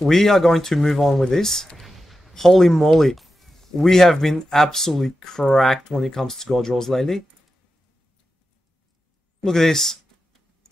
we are going to move on with this. Holy moly. We have been absolutely cracked when it comes to god rolls lately. Look at this.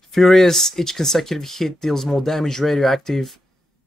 Furious, each consecutive hit deals more damage, radioactive,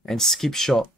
and skip shot.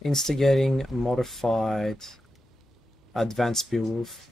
Instigating, modified, advanced Beowulf.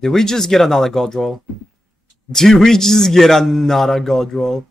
Did we just get another god roll? Did we just get another god roll?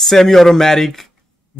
Semi-automatic,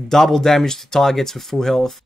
double damage to targets with full health.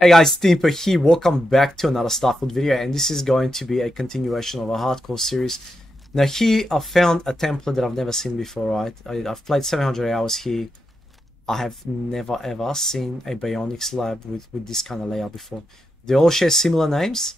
Hey guys, DeanPo here, welcome back to another Starfield video and this is going to be a continuation of a hardcore series. Now here I found a template that I've never seen before, right? I, have played 700 hours here. I have never ever seen a Bionics lab with, with this kind of layout before. They all share similar names,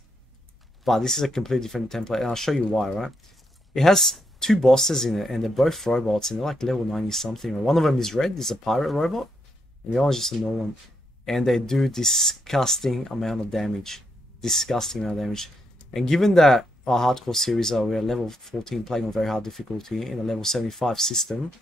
but this is a completely different template and I'll show you why, right? It has two bosses in it, and they're both robots, and they're like level 90 something. One of them is red, is a pirate robot, and the other is just a normal one. And they do disgusting amount of damage. Disgusting amount of damage. And given that our hardcore series are we're level 14 playing on very hard difficulty in a level 75 system,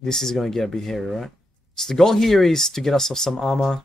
this is going to get a bit hairy, right? So the goal here is to get ourselves some armor.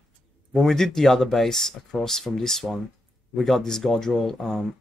When we did the other base across from this one, we got this god roll um,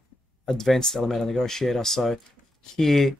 advanced elemental negotiator. So here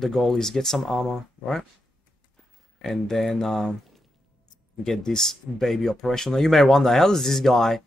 the goal is get some armor, right? And then um, get this baby operational. Now you may wonder, how does this guy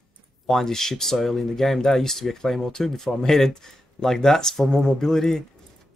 find his ship so early in the game? That used to be a Claymore too before I made it like that for more mobility.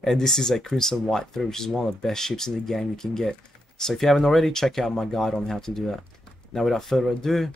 And this is a Crimson White 3, which is one of the best ships in the game you can get. So if you haven't already, check out my guide on how to do that. Now without further ado,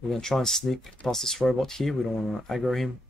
we're going to try and sneak past this robot here. We don't want to aggro him.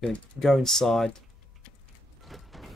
We're going to go inside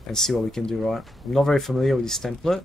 and see what we can do, right? I'm not very familiar with this template,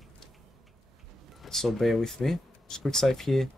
so bear with me. Just quick save here.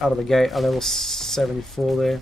Out of the gate, a level 74 there.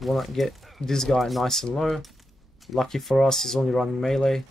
Wanna get this guy nice and low. Lucky for us, he's only running melee.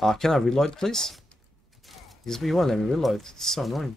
Ah, uh, can I reload, please? He's, he won't let me reload. It's so annoying.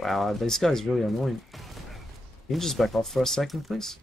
Wow, this guy's really annoying. Can you just back off for a second, please?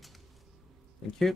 Thank you.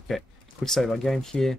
Okay, quick save our game here.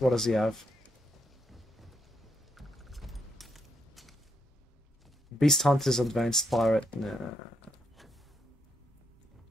What does he have? Beast Hunter's Advanced Pirate. Nah.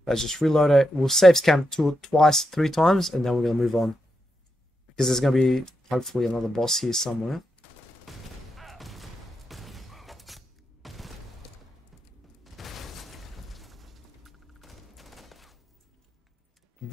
Let's just reload it. We'll save scam two, twice, three times, and then we're going to move on. Because there's going to be, hopefully, another boss here somewhere.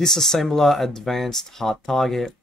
Disassembler Advanced Hard Target.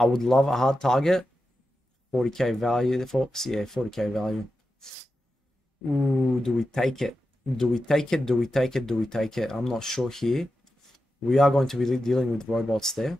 I would love a hard target. 40k value. For, yeah, 40k value. Ooh, do we take it? Do we take it? Do we take it? Do we take it? I'm not sure here. We are going to be dealing with robots there.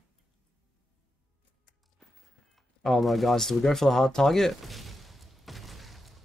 Oh my guys, do we go for the hard target?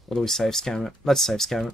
Or do we save scam it? Let's save scam it.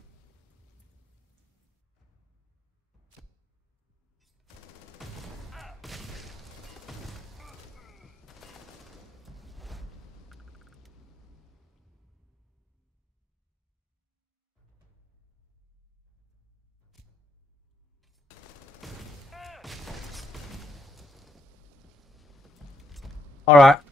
Alright.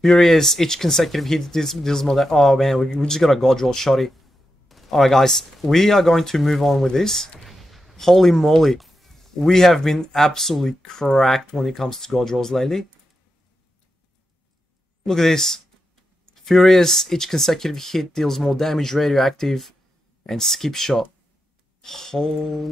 Furious, each consecutive hit deals more that. Oh man, we, we just got a god roll shotty. Alright guys, we are going to move on with this. Holy moly. We have been absolutely cracked when it comes to god rolls lately. Look at this. Furious, each consecutive hit deals more damage, radioactive, and skip shot. Holy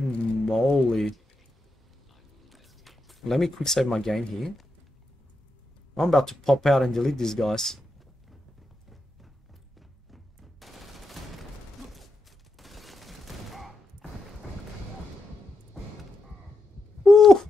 moly. Let me quick save my game here. I'm about to pop out and delete these guys. Woo!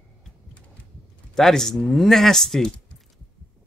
That is nasty.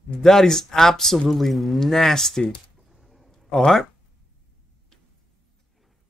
That is absolutely nasty. Alright.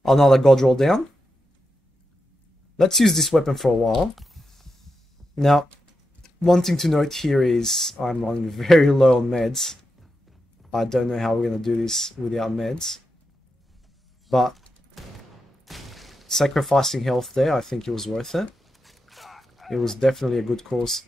Another god roll down. Let's use this weapon for a while. Now, one thing to note here is I'm running very low on meds. I don't know how we're going to do this without meds. But sacrificing health there, I think it was worth it. It was definitely a good course.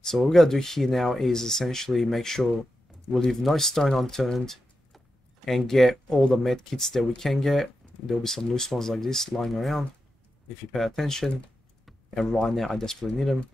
So what we're going to do here now is essentially make sure we leave no stone unturned and get all the med kits that we can get. There'll be some loose ones like this lying around if you pay attention. And right now I desperately need them.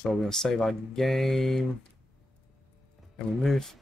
So we're to save our game and we move.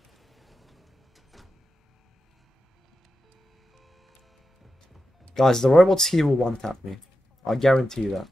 Guys, the robots here will one-tap me. I guarantee you that.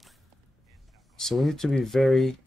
So we need to be very...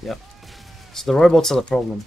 Yep. So the robots are the problem.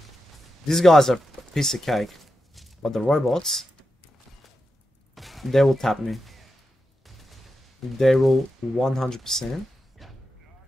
These guys are a piece of cake. But the robots... They will tap me. They will 100%.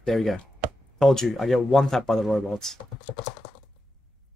There we go. Told you, I get one tap by the robots.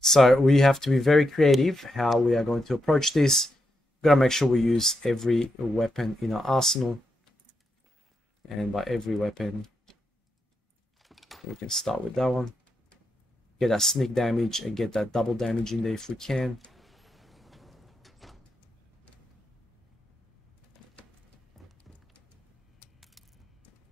So we have to be very creative how we are going to approach this. We've got to make sure we use every weapon in our arsenal. And by every weapon, we can start with that one. Get that sneak damage and get that double damage in there if we can.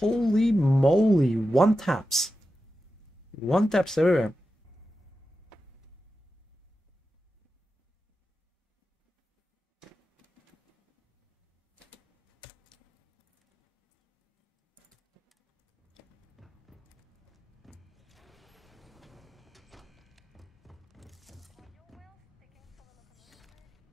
Holy moly, one taps. One taps everywhere.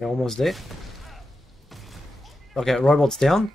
You're almost there. Okay, robots down.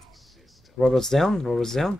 Robots down. Robots down.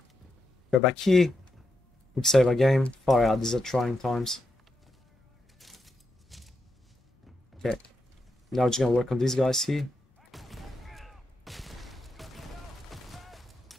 Go back here. Quick save our game. Far out. These are trying times. Okay. Now we're just gonna work on these guys here.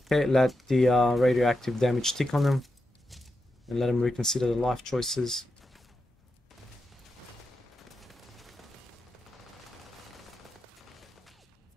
Okay, let the uh, radioactive damage tick on them. And let them reconsider the life choices.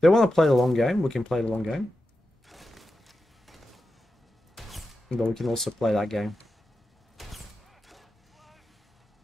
They want to play the long game, we can play the long game. But we can also play that game.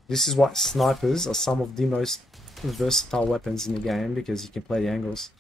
This is why snipers are some of the most versatile weapons in the game, because you can play the angles.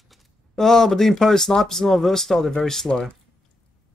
Oh, but the imposed snipers are not versatile, they're very slow.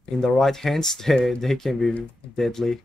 In the right hands, they, they can be deadly.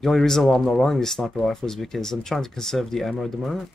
The only reason why I'm not running this sniper rifle is because I'm trying to conserve the ammo at the moment.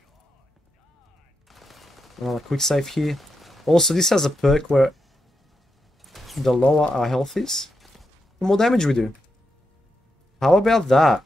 Another quick save here. Also, this has a perk where the lower our health is, the more damage we do. How about that?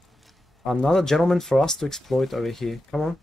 Another gentleman for us to exploit over here. Come on.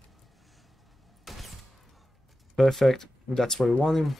Perfect. That's where we want him.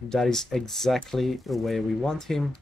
That is exactly where we want him.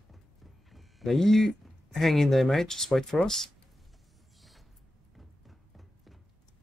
Now you hang in there, mate. Just wait for us.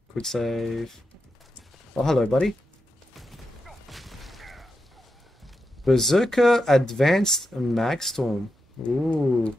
Quick save. Oh, hello, buddy. Berserker Advanced Magstorm. Ooh.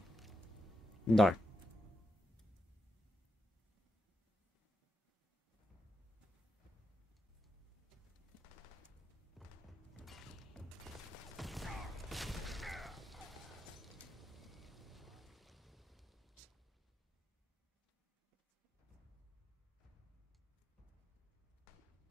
No.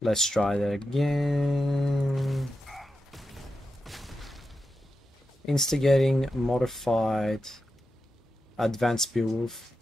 Let's try that again. Instigating modified advanced Beowulf.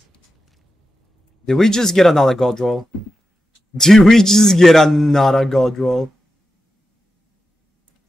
Did we just get another god roll? Did we just get another god roll?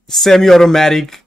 Semi-automatic,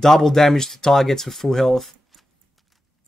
double damage to targets with full health.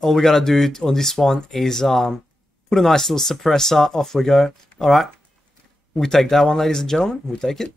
All we gotta do on this one is um, put a nice little suppressor, off we go. Alright, we take that one ladies and gentlemen, we take it.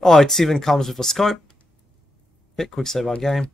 Oh, it even comes with a scope. Hit quick save our game.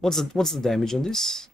What's the what's the damage on this?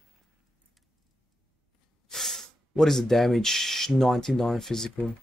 What is the damage? 99 physical.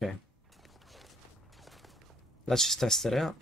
Okay. Let's just test it out.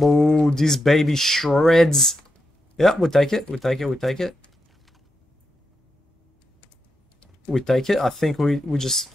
Oh, this baby shreds. Yeah, we take it. We take it. We take it. We take it. I think we, we just...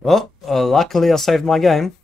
Well, uh, luckily I saved my game.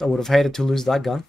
I would have hated to lose that gun.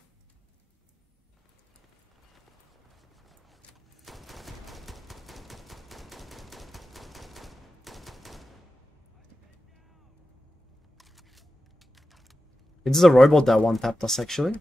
It's the robot that one tapped us actually.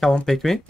Come on, pick me.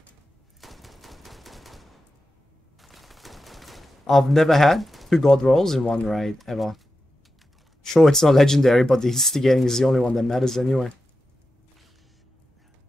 I've never had two god rolls in one raid ever. Sure, it's not legendary, but the instigating is the only one that matters anyway.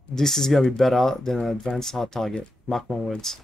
This is gonna be better than an advanced hard target. Mark my words.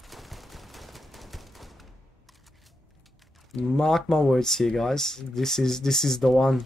Mark my words here, guys. This is this is the one.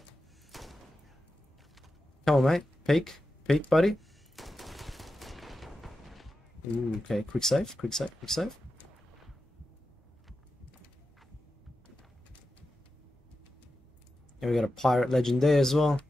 Come on, mate. Peek. Peek, buddy. Ooh, okay, quick save, quick save, quick save. And we got a pirate legend there as well.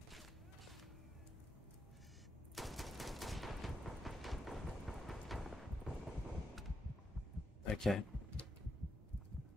Okay.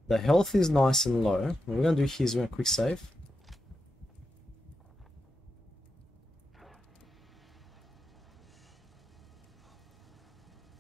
The health is nice and low. What we're gonna do here is we're gonna quick save.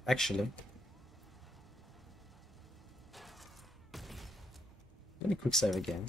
Actually. Let me quick save again.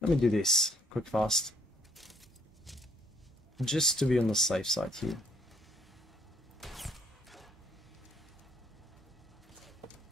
Let me do this quick fast. Just to be on the safe side here.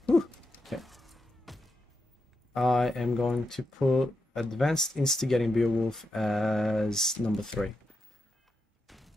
Whew. Okay. I am going to put Advanced Instigating Beowulf as number three.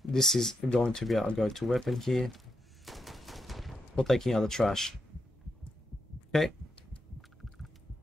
This is going to be our go-to weapon here for taking out the trash. Okay.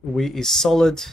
We is solid.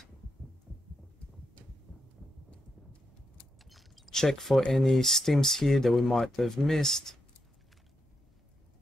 Check for any stims here that we might have missed.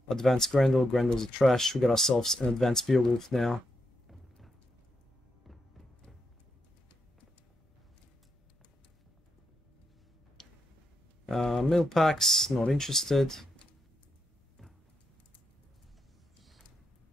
Advanced Grendel, Grendel's a trash. We got ourselves an advanced Beowulf now. Uh, mill packs, not interested.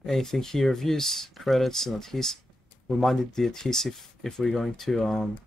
Anything here of use? Credits and adhesive. We might need the adhesive if we're going to um,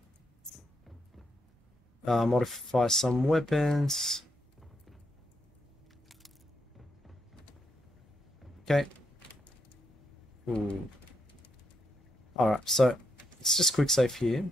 uh, modify some weapons. Okay. Ooh. Alright, so let's just quick save here.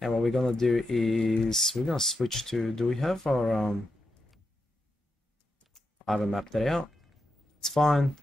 And what we're gonna do is we're gonna switch to do we have our um I haven't mapped that out. It's fine.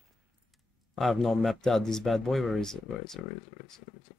I have not mapped out this bad boy. Where is it? Where is it? Where is it? Where is it? Where is it?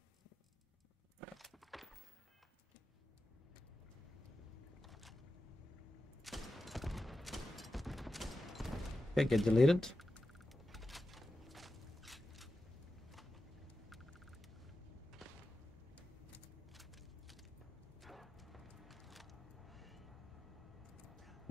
Okay, get deleted.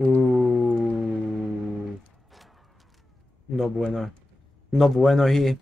Ooh. No bueno. No bueno here.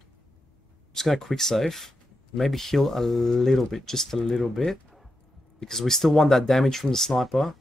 Just gonna quick save. Maybe heal a little bit, just a little bit. Because we still want that damage from the sniper.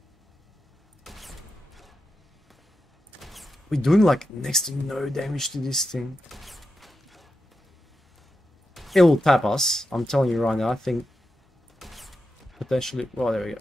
We're doing like next to no damage to this thing. It will tap us. I'm telling you right now. I think potentially. Well, there we go.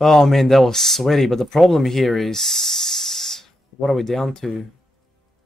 Oh man, that was sweaty. But the problem here is, what are we down to?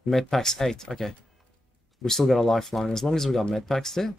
Medpacks 8. Okay. We still got a lifeline. As long as we got medpacks there.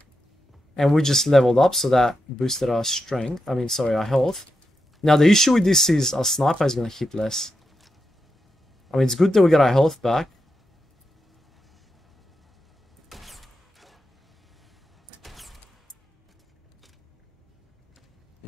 And we just leveled up, so that boosted our strength. I mean, sorry, our health. Now, the issue with this is our sniper is going to hit less. I mean, it's good that we got our health back.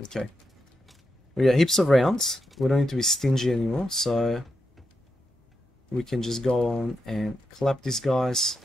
Okay. We got heaps of rounds. We don't need to be stingy anymore, so we can just go on and clap these guys.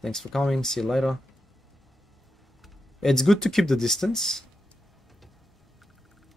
Thanks for coming. See you later. It's good to keep the distance.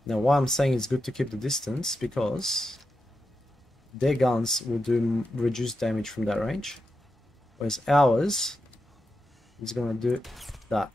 Now, why I'm saying it's good to keep the distance, because their guns will do reduced damage from that range, whereas ours is going to do that.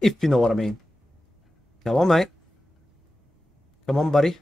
If you know what I mean. Come on, mate. Come on, buddy.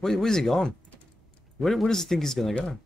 Where, where's he gone? Where, where does he think he's gonna go?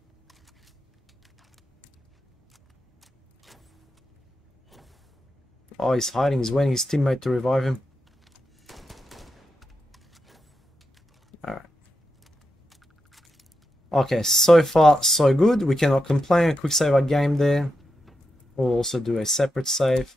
Oh, he's hiding. He's waiting his teammate to revive him. Alright. Okay, so far so good. We cannot complain. A quick save our game there. We'll also do a separate save.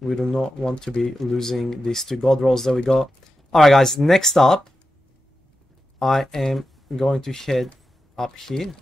We do not want to be losing these two god rolls that we got. Alright guys, next up, I am going to head up here.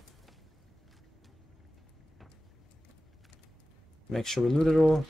Make sure we loot it all.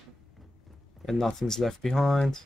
And nothing's left behind.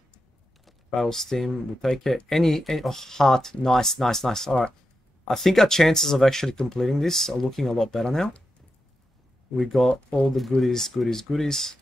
Battle Stim, we'll take it. Any, any oh, heart, nice, nice, nice. Alright. I think our chances of actually completing this are looking a lot better now. We got all the goodies, goodies, goodies.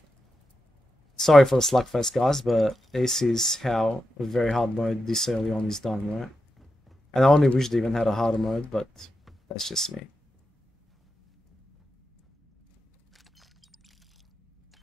Sorry for the slugfest, guys, but this is how a very hard mode this early on is done, right? And I only wish they even had a harder mode, but that's just me.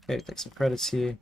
Okay, take some credits here.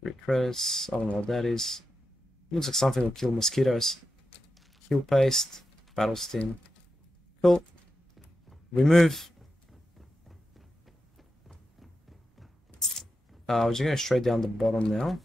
Three credits. I don't know what that is. Looks like something will kill mosquitoes. Heal paste. Battle Stim. Cool. Remove. Uh, we're just going straight down the bottom now.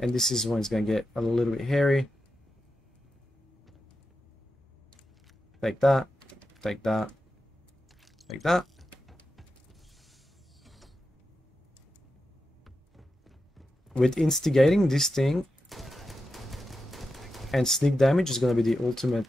And this is when it's going to get a little bit hairy. Take that. Take that. Take that. With instigating this thing and sneak damage is going to be the ultimate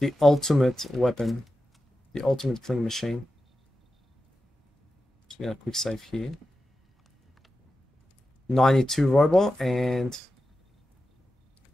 the ultimate weapon. The ultimate killing machine. Just gonna quick save here. 92 robot and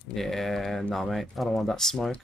yeah no mate I don't want that smoke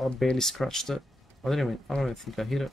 I barely scratched it I didn't even I don't even think I hit it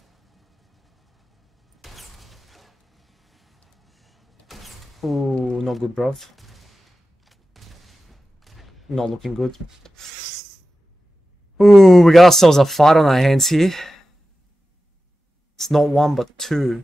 Ooh, not good bruv not looking good. Ooh, we got ourselves a fight on our hands here. It's not one, but two.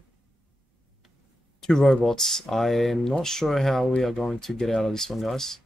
Two robots. I am not sure how we are going to get out of this one, guys.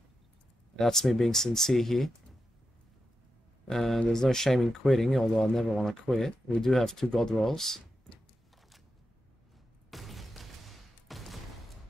That's me being sincere here. Uh, there's no shame in quitting, although I never want to quit. We do have two god rolls.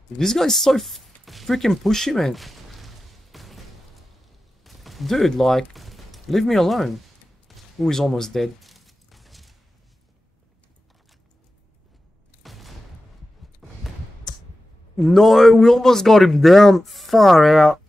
This guy's so freaking pushy, man. Dude, like, leave me alone. Who is almost dead? No, we almost got him down. Far out.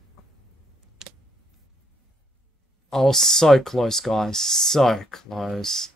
Was so close, guys. So close.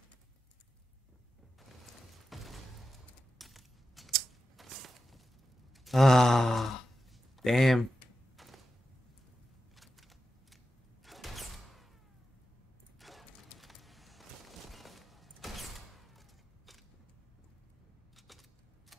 Ah, damn.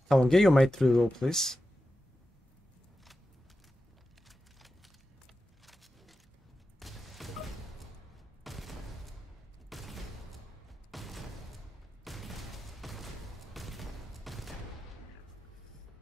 Come on, get your mate through the door, please.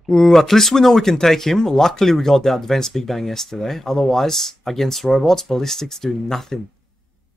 Ooh, at least we know we can take him. Luckily, we got the advanced Big Bang yesterday. Otherwise, against robots, ballistics do nothing.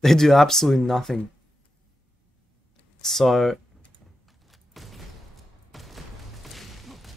They do absolutely nothing. So,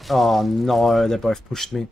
Oh no, they both pushed me.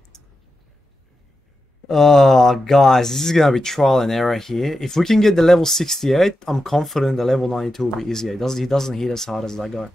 Oh, guys, this is going to be trial and error here. If we can get the level 68, I'm confident the level 92 will be easier. He doesn't, he doesn't hit as hard as that guy.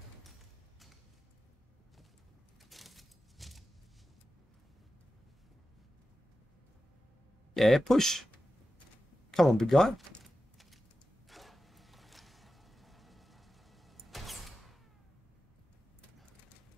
Yeah, push. Come on, big guy.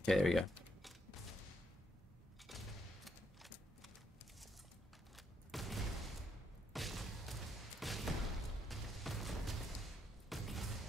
Okay, there we go.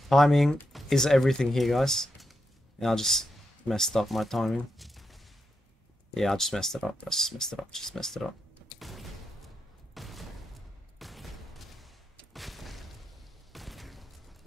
Timing is everything here, guys. And I just messed up my timing. Yeah, I just messed it up. I just messed it up. Just messed it up.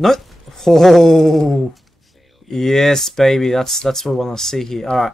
No. Oh. Yes, baby. That's that's what we want to see here. All right.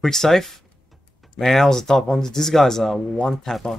Quick save. Man, that was a top one. This guy's a one tapper.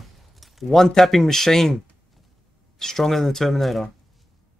One tapping machine. Stronger than Terminator.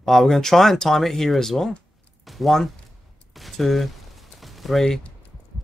Alright, we're going to try and time it here as well. One, two, three.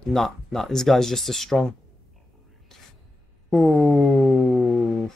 Nah, nah, this guy's just as strong. Ooh.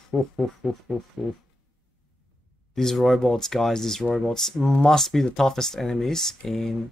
These robots, guys, these robots must be the toughest enemies in...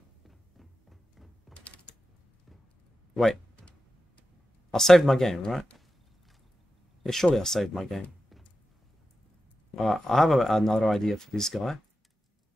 Wait. I saved my game, right? Yeah, surely I saved my game. I have a, another idea for this guy.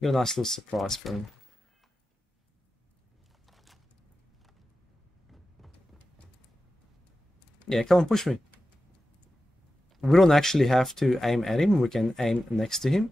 Got a nice little surprise for him. Yeah, come on, push me. We don't actually have to aim at him. We can aim next to him.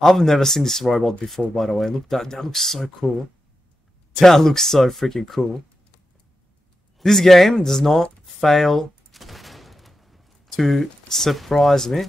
I've never seen this robot before, by the way. Look, that, that looks so cool. That looks so freaking cool. This game does not fail to surprise me.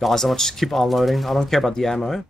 Guys, I'm gonna just keep unloading. I don't care about the ammo.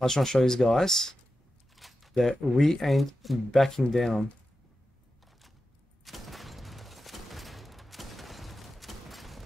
I just want to show these guys that we ain't backing down.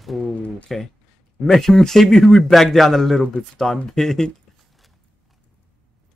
Ooh, okay. Maybe, maybe we back down a little bit for time being.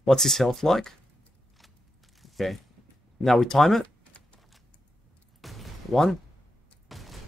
What's his health like? Okay. Now we time it. One,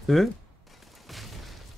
two,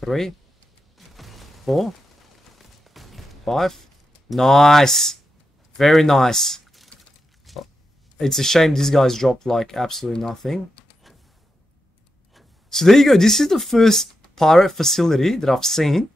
three, four, five. Nice. Very nice. It's a shame these guys dropped like absolutely nothing. So there you go. This is the first pirate facility that I've seen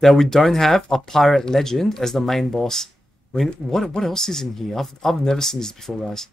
that we don't have a pirate legend as the main boss. I mean, what what else is in here? I've I've never seen this before, guys.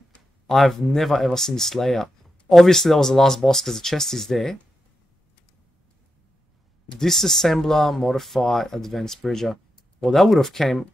I've never ever seen Slayer. Obviously, that was the last boss because the chest is there. Disassembler, modify, advanced bridger. Well, that would have came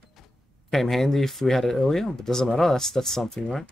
came handy if we had it earlier, but doesn't matter. That's that's something, right?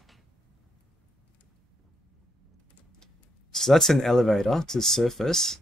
So that's an elevator to the surface.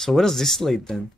So where does this lead then?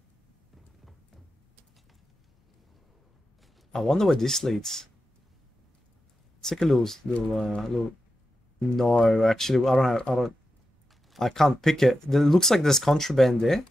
I wonder where this leads. It's like a little, little, uh, little. No, actually, I don't have. I don't. I can't pick it. It looks like there's contraband there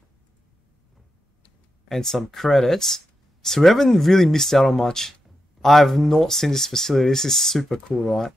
and some credits. So we haven't really missed out on much. I've not seen this facility. This is super cool, right?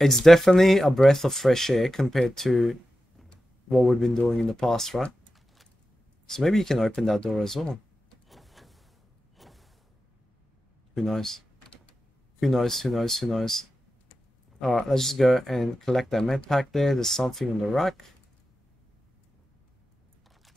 It's definitely a breath of fresh air compared to what we've been doing in the past, right? So maybe you can open that door as well. Who knows? Who knows, who knows, who knows? Alright, let's just go and collect that med pack there. There's something on the rack.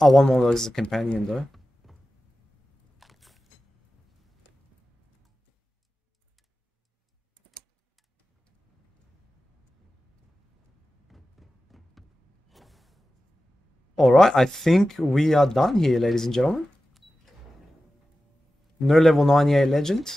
Oh, one more of those is a companion though. Alright, I think we are done here, ladies and gentlemen. No level 98 legend.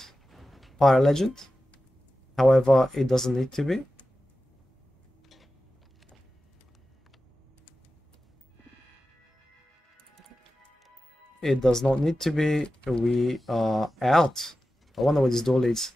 Fire legend. However, it doesn't need to be. It does not need to be. We are out. I wonder where this door leads.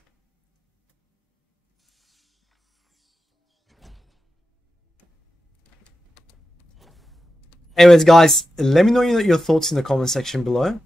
Anyways, guys, let me know your thoughts in the comment section below.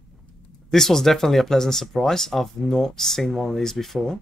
This was definitely a pleasant surprise. I've not seen one of these before.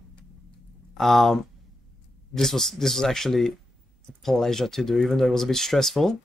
Um, this was this was actually a pleasure to do, even though it was a bit stressful.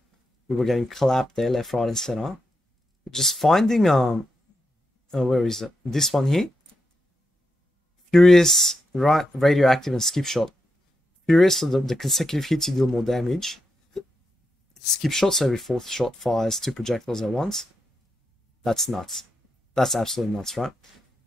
We were getting clapped there, left, right, and center. Just finding um, uh, where is it? This one here. Furious, right, radioactive, and skip shot. Furious, so the, the consecutive hits you deal more damage skip shots, so every fourth shot fires two projectiles at once. That's nuts. That's absolutely nuts, right?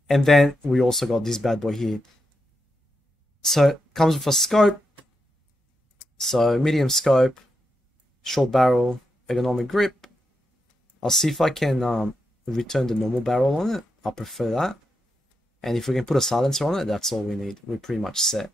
And then we also got this bad boy here. So comes with a scope, So medium scope, short barrel, ergonomic grip. I'll see if I can um, return the normal barrel on it. I prefer that. And if we can put a silencer on it, that's all we need. We're pretty much set.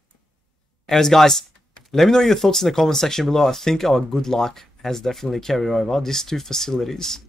Anyways, guys, let me know your thoughts in the comment section below. I think our good luck has definitely carried over. These two facilities,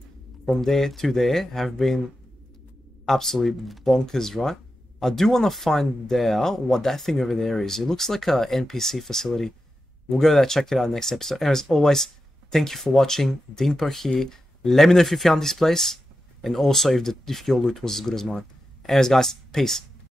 from there to there, have been absolutely bonkers, right? I do want to find out what that thing over there is. It looks like a NPC facility. We'll go there, check it out next episode. As always, thank you for watching. Deanpo here. Let me know if you found this place. And also if, the, if your loot was as good as mine. Anyways, guys, peace.